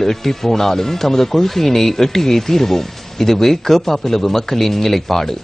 எட்டி போனாலும் தமது கொள்கையினை எட்டியே தீருவோம். இதுவே கேப்பாப்பிலவு மக்களின் நிலைப்பாடு.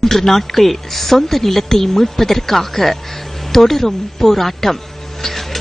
மூன்று நாட்கள் சொந்த நிலத்தை மீட்பதற்காக தொடரும் போராட்டம்.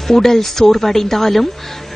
உடல் சோர்வடைந்தாலும்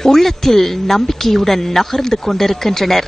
உள்ளத்தில் நம்பிக்கையுடன் நகர்ந்து கொண்டிருக்கின்றனர்.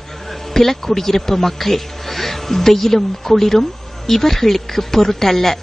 பிலக்குடியிருப்பு மக்கள். வெயிலும் குளிரும் இவர்களுக்கு பொருட்டல்ல.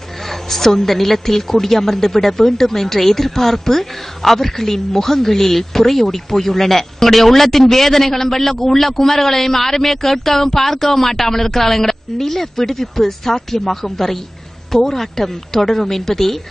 சொந்த நிலத்தில் குடியமர்ந்து விட வேண்டும் என்ற எதிர்பார்ப்பு அவர்களின் முகங்களில் புரையோடி போயுள்ளன. எங்களுடைய உள்ளத்தின் வேதனைகளும் வெள்ள உள்ள குமர்களையும் யாருமே கேட்கவும் பார்க்கவும் மாட்டாமல் இருக்கிறார்கள் நில விடுவிப்பு சாத்தியமாகும் வரை போராட்டம் தொடரும் என்பதே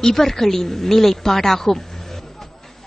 இவர்களின் நிலைப்பாடாகும்.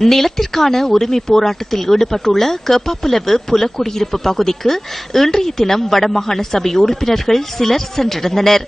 நிலத்திற்கான உரிமை போராட்டத்தில் ஈடுபட்டுள்ள கேப்பாப்புலவு புலக்குடியிருப்பு பகுதிக்கு இன்றைய தினம் வடமாகாண சபை உறுப்பினர்கள் சிலர் சென்றடைந்தனர்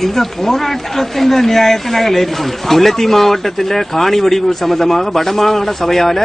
இந்த போராட்டத்தின் நியாயத்தை முல்லத்தி மாவட்டத்தில் காணி வடிவு சம்பந்தமாக வடமாகாண சபையால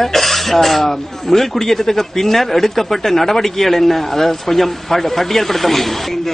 மீள் குடியேற்றத்துக்கு பின்னர் எடுக்கப்பட்ட நடவடிக்கைகள் என்ன? அதை கொஞ்சம் பட்டியல்படுத்த முடியும்? இந்த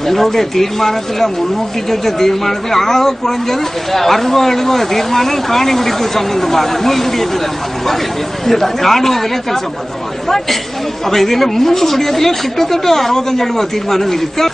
உங்களுடைய தீர்மானத்துல முன்னூற்றி சொச்ச தீர்மானத்தில் ஆக குறைஞ்சது அறுபது எழுபது தீர்மானம் காணி பிடிப்பு சம்பந்தமாக நூல் குடியேற்ற சம்பந்தமாக ராணுவ விலக்கல் சம்பந்தமாக. அப்ப இதுல மூன்று குடியத்திலே கிட்டத்தட்ட அறுபத்தஞ்சு எழுபது தீர்மானம் இருக்கு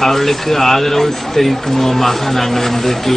அவர்களுக்கு ஆதரவு தெரிவிக்கும் முகமாக நாங்கள் இன்றைக்கு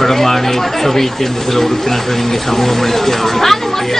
வடமாநில சபையைச் சேர்ந்த சில உறுப்பினர்கள் இங்கே சமூகம் அளித்து அவர்களுக்கு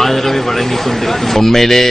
ஆதரவை வழங்கி கொண்டிருக்கிறோம் உண்மையிலே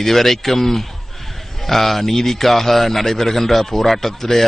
இதுவரைக்கும் நீதிக்காக நடைபெறுகின்ற போராட்டத்திலே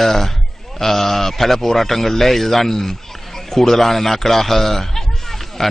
பல போராட்டங்களில் இதுதான் கூடுதலான நாட்களாக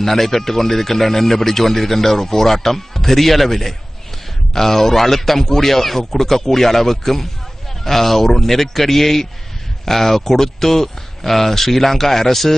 நடைபெற்று கொண்டிருக்கின்ற நின்று பிடிச்சு கொண்டிருக்கின்ற ஒரு போராட்டம் பெரிய அளவிலே ஒரு அழுத்தம் கூடிய கொடுக்கக்கூடிய அளவுக்கும் ஒரு நெருக்கடியை கொடுத்து ஸ்ரீலங்கா அரசு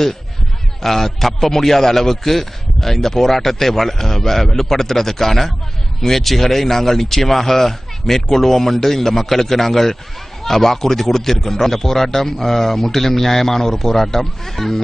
தப்ப முடியாத அளவுக்கு இந்த போராட்டத்தை வ- வலுப்படுத்துறதுக்கான முயற்சிகளை நாங்கள் நிச்சயமாக மேற்கொள்வோம் என்று இந்த மக்களுக்கு நாங்கள் வாக்குறுதி கொடுத்திருக்கின்றோம். இந்த போராட்டம் முற்றிலும் நியாயமான ஒரு போராட்டம்.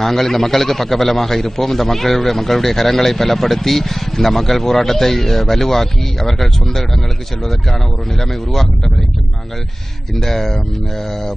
நாங்கள் இந்த மக்களுக்கு பக்கபலமாக இருப்போம். இந்த மக்களுடைய மக்களுடைய கரங்களை பலப்படுத்தி இந்த மக்கள் போராட்டத்தை வலுவாக்கி அவர்கள் சொந்த இடங்களுக்கு செல்வதற்கான ஒரு நிலைமை உருவாகின்ற வரைக்கும் நாங்கள் இந்த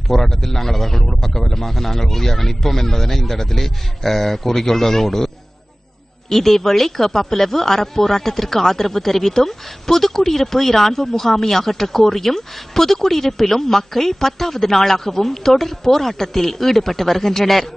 போராட்டத்தில் நாங்கள் அவர்களோடு பக்கபலமாக நாங்கள் உறுதியாக நிற்போம் என்பதனை இந்த இடத்திலே கூறிக்கொள்வதோடு இதேவேளை கேப்பாப்புலவு அறப்போராட்டத்திற்கு ஆதரவு தெரிவித்தும் புதுக்குடியிருப்பு இராணுவ முகாமை அகற்றக் கோரியும் புதுக்குடியிருப்பிலும் மக்கள் பத்தாவது நாளாகவும் தொடர் போராட்டத்தில் ஈடுபட்டு வருகின்றனர்.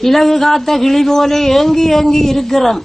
இலகு காத்த கிளி போல ஏங்கி ஏங்கி இருக்கிறோம்.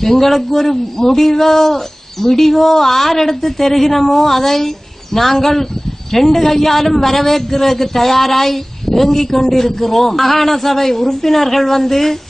எங்களுக்கு ஒரு முடிவோ விடிவோ ஆரெடுத்து தருகிறோமோ அதை நாங்கள் ரெண்டு கையாலும் வரவேற்கிறதுக்கு தயாராய் ஏங்கிக் கொண்டிருக்கிறோம். மாகாண சபை உறுப்பினர்கள் வந்து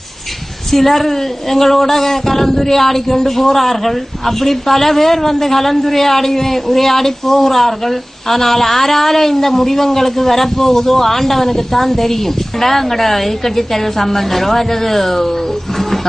சிலர் எங்களோட கலந்துரையாடி கொண்டு போகிறார்கள் அப்படி பல பேர் வந்து கலந்துரையாடி உரையாடி போகிறார்கள். ஆனால் ஆறால இந்த முடிவங்களுக்கு வரப்போகுதோ ஆண்டவனுக்கு தான் தெரியும் எங்களோட எதிர்கட்சி தலைவர் சம்பந்தரோ அல்லது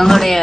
எங்களுடைய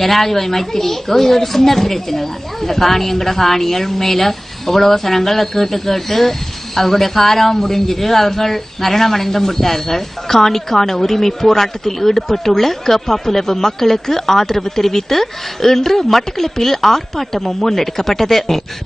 ஜனாதிபதி மைத்திரிக்கோ இது ஒரு சின்ன பிரச்சனை தான். இந்த காணி எங்களோட காணிகள் உண்மையில் எவ்வளவோ சனங்கள் கேட்டு கேட்டு அவர்களுடைய காலம் முடிஞ்சிட்டு அவர்கள் மரணம் அடைந்து விட்டார்கள். காணிக்கான உரிமை போராட்டத்தில் ஈடுபட்டுள்ள கேப்பாப்புலவு மக்களுக்கு ஆதரவு தெரிவித்து இன்று மட்டக்களப்பில் ஆர்ப்பாட்டமும் முன்னெடுக்கப்பட்டது.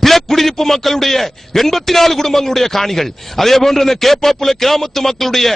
பிளக்குடியிருப்பு மக்களுடைய எண்பத்தி நாலு குடும்பங்களுடைய காணிகள் அதே போன்று இந்த கேப்பாப்புல கிராமத்து மக்களுடைய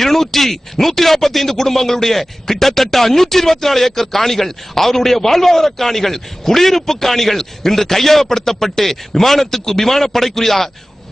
இருநூற்றி நூத்தி நாற்பத்தி ஐந்து குடும்பங்களுடைய கிட்டத்தட்ட அஞ்சூற்றி இருபத்தி நாலு ஏக்கர் காணிகள் அவருடைய வாழ்வாதார காணிகள் குடியிருப்பு காணிகள் இன்று கையகப்படுத்தப்பட்டு விமானத்துக்கு விமானப்படைக்குரிய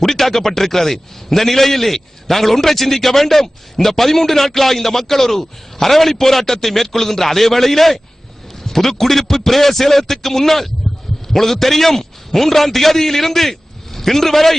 உரித்தாக்கப்பட்டிருக்கிறது. இந்த நிலையிலே நாங்கள் ஒன்றை சிந்திக்க வேண்டும். இந்த பதிமூன்று நாட்களாக இந்த மக்கள் ஒரு அறவழி போராட்டத்தை மேற்கொள்கின்ற அதே வேளையிலே புது குடியிருப்பு பிரேய சேலத்துக்கு முன்னால் உங்களுக்கு தெரியும் மூன்றாம் திகதியில் இருந்து இன்று வரை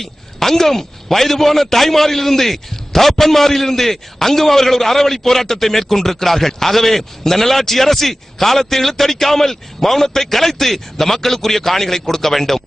அங்கும் வயது போன தாய்மாரிலிருந்து தகப்பன்மாரிலிருந்து அங்கும் அவர்கள் ஒரு அறவழி போராட்டத்தை மேற்கொண்டிருக்கிறார்கள். ஆகவே இந்த நல்லாட்சி அரசு காலத்தை இழுத்தடிக்காமல் மௌனத்தை கலைத்து இந்த மக்களுக்குரிய காணிகளை கொடுக்க வேண்டும்.